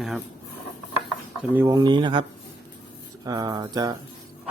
นะครับ จะมีวงนี้นะครับจะ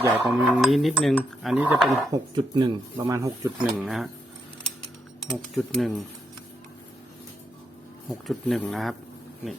ใหญ่กว่าวงนี้นิดนึง อันนี้จะเป็นหกจุดหนึ่งประมาณหกจุดหนึ่งนะฮะหกจุดหนึ่งหกจุดหนึ่งนะครับ นี่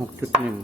หกจุดหนึ่ง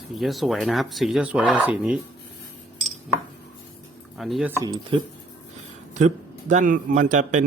สีจะสวยนะครับ สีจะสวยกว่าสีนี้ อันนี้จะสีทึบ ทึบด้านมันจะเป็น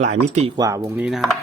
หลายมิติกว่าวงนี้นะครับ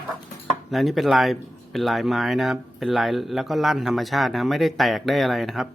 และนี่เป็นลายเป็นลายไม้นะครับ เป็นลายแล้วก็ลั่นธรรมชาตินะไม่ได้แตกได้อะไรนะครับ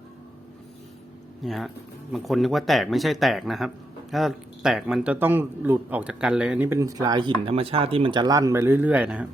เนี่ยฮะบางคนนึกว่าแตกไม่ใช่แตกนะครับ ถ้าแตกมันจะต้องหลุดออกจากกันเลย อันนี้เป็นลายหินธรรมชาติที่มันจะลั่นไปเรื่อย ๆ นะครับ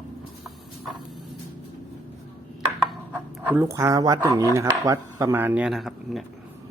คุณลูกค้าวัดอย่างนี้นะครับ วัดประมาณเนี้ยนะครับ เนี่ย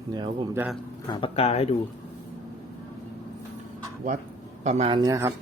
เดี๋ยวผมจะหาปากกาให้ดู วัด ประมาณนี้ครับ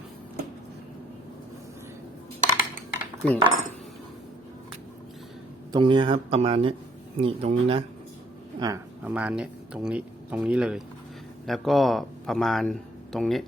นี่ ตรงนี้ครับ ประมาณนี้ นี่ตรงนี้นะ อ่า ประมาณนี้ตรงนี้ ตรงนี้เลย แล้วก็ประมาณตรงนี้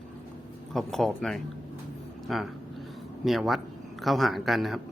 ขอบขอบๆหน่อย อ่า เนี่ยวัดเข้าหากันนะครับ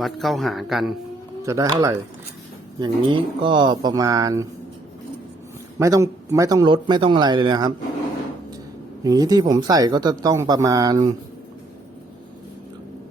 วัดเข้าหากัน จะได้เท่าไหร่ อย่างนี้ก็ประมาณ ไม่ต้องไม่ต้องลดไม่ต้องอะไรเลยนะครับ อย่างนี้ที่ผมใส่ก็จะต้องประมาณ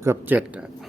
เกือบเจ็ด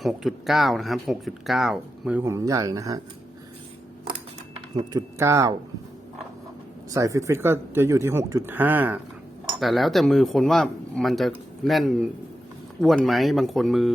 หกจุดเก้านะครับหกจุดเก้ามือผมใหญ่นะฮะหกจุดเก้าใส่ฟิตฟิตก็จะอยู่ที่หกจุดห้าแต่แล้วแต่มือคนว่ามันจะแน่นอ้วนไหมบางคนมือ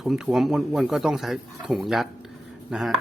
ท้วมๆอ้วนๆก็ต้องใช้ถุงยัดนะฮะ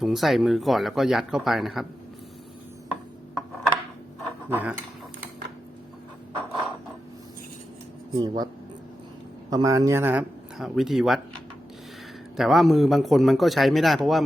ถุงใส่มือก่อนแล้วก็ยัดเข้าไปนะครับ นี่ฮะนี่วัดประมาณเนี้ยนะครับ วิธีวัด แต่ว่ามือบางคนมันก็ใช้ไม่ได้เพราะว่า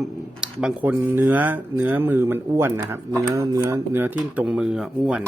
บางคนเนื้อเนื้อมือมันอ้วนนะครับ เนื้อเนื้อเนื้อที่ตรงมืออ้วน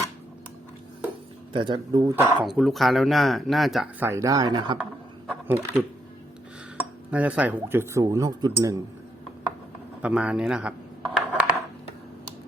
แต่จะดูจากของคุณลูกค้าแล้วน่าน่าจะใส่ได้นะครับหกจุด น่าจะใส่หกจุดศูนย์หกจุดหนึ่งประมาณนี้นะครับ